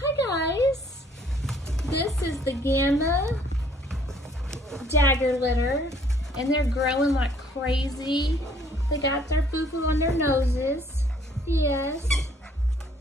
Hi guys, this is the Gama Dagger litter and they're growing like crazy. They got their foo-foo on their noses, yes,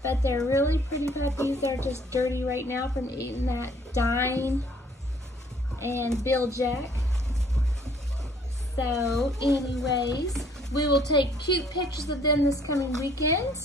but they're really pretty puppies. They're just dirty right now from eating that Dine and Bil-Jac. So anyways, we will take cute pictures of them this coming weekend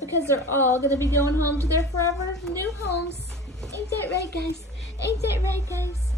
because they're all gonna be going home to their forever new homes. Ain't that right, guys? Ain't that right, guys?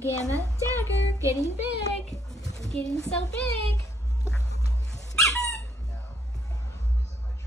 Gama Dagger, getting big. Getting so big.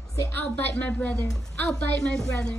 Say, I'll bite my brother. I'll bite my brother.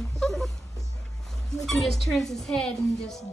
Look, he just turns his head and just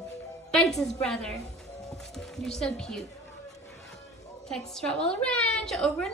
bites his brother. You're so cute. Texas Rottweiler Ranch, over.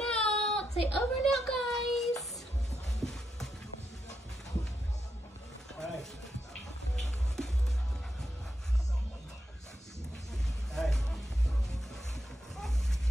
Say over out, guys. Hi. Hi.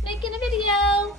Making a video.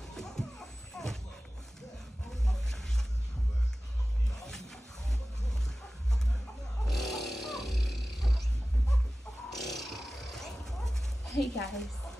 Hey guys.